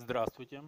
Здравствуйте.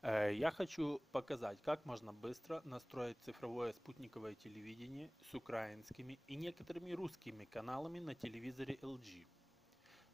Э, Я хочу показать, как можно быстро настроить цифровое спутниковое телевидение с украинскими и некоторыми русскими каналами на телевизоре LG.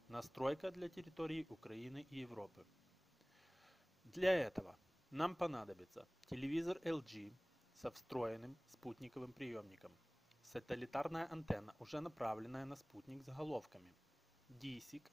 Настройка для территории Украины и Европы. Для этого нам понадобится телевизор LG со встроенным спутниковым приемником, сателлитарная антенна, уже направленная на спутник с головками, дисик,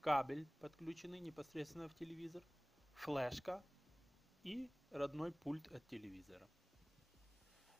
кабель, подключенный непосредственно в телевизор, флешка и родной пульт от телевизора.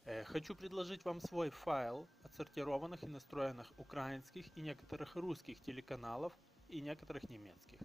Э, Хочу предложить вам свой файл отсортированных и настроенных украинских и некоторых русских телеканалов и некоторых немецких,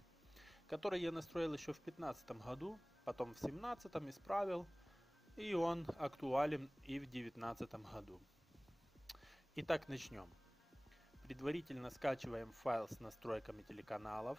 который я настроил еще в 2015 году, потом в 2017 исправил, и он актуален и в 2019 году. Итак, начнем. Предварительно скачиваем файл с настройками телеканалов.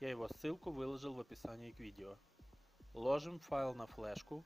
Я его ссылку выложил в описании к видео. Ложим файл на флешку.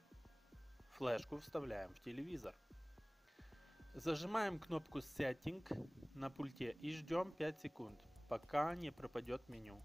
Флешку вставляем в телевизор. Зажимаем кнопку Setting на пульте и ждем 5 секунд, пока не пропадет меню.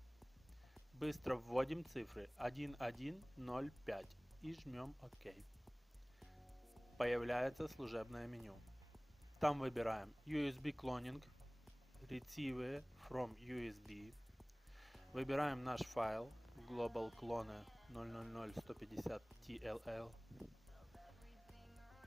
Быстро вводим цифры 1105 и жмем ОК. Появляется служебное меню. Там выбираем USB Cloning, Retrieve from USB. Выбираем наш файл Global Clone 000150 TLL.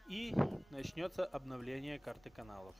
И начнется обновление карты каналов.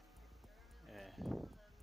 Э,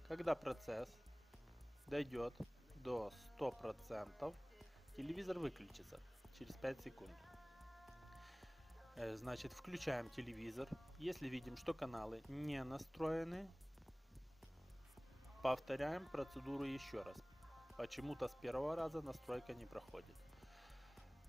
Когда процесс дойдет до 100%, телевизор выключится через 5 секунд. Э, Значит, включаем телевизор. Если видим, что каналы не настроены, повторяем процедуру еще раз. Почему-то с первого раза настройка не проходит.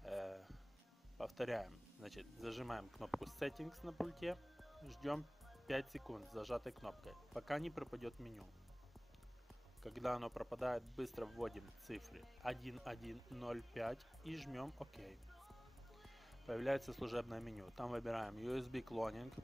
Э, Повторяем. Значит, зажимаем кнопку Settings на пульте. Ждем 5 секунд с зажатой кнопкой, пока не пропадет меню. Когда оно пропадает, быстро вводим цифры 1105 и жмем ОК. Появляется служебное меню. Там выбираем USB Cloning,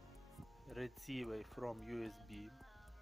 Retrieve from USB.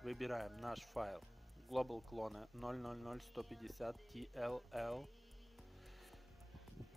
Выбираем наш файл Global Clone 000150 TLL.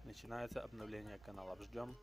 Начинается обновление каналов. Ждем,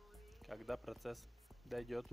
когда процесс дойдет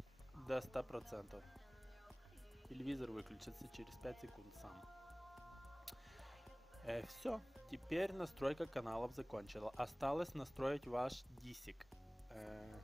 до 100%. Телевизор выключится через 5 секунд сам. Э, все, теперь настройка каналов закончила. Осталось настроить ваш дисик. Э,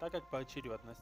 так как поочередность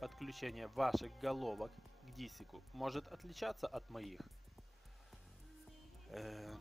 подключения ваших головок к дисику может отличаться от моих,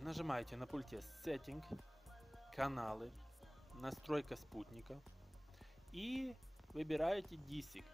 нажимаете на пульте Setting, каналы, настройка спутника и выбираете дисик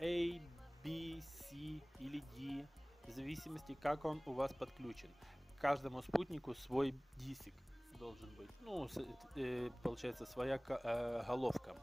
A, B, C или D в зависимости как он у вас подключен. К каждому спутнику свой дисик должен быть. Ну, с- э, получается своя ка- э, головка.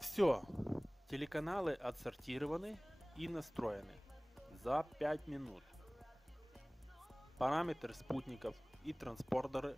Все, телеканалы отсортированы и настроены за 5 минут. Параметры спутников и транспортеры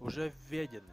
уже введены.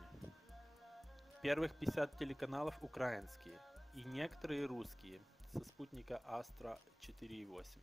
Первых 50 телеканалов украинские и некоторые русские со спутника Astra 4.8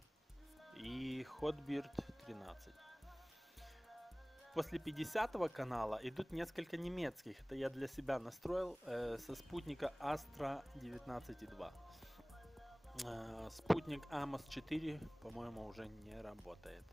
и Hotbird 13. После 50 канала идут несколько немецких. Это я для себя настроил э, со спутника Astra 19.2. Э, спутник Amos 4, по-моему, уже не работает.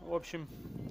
В общем,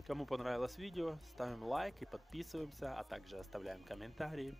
кому понравилось видео, ставим лайк и подписываемся, а также оставляем комментарии.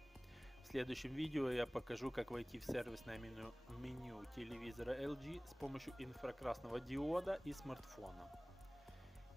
В следующем видео я покажу, как войти в сервисное меню, меню телевизора LG с помощью инфракрасного диода и смартфона.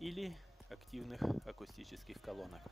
Или активных акустических колонок.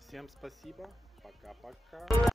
Всем спасибо, пока-пока.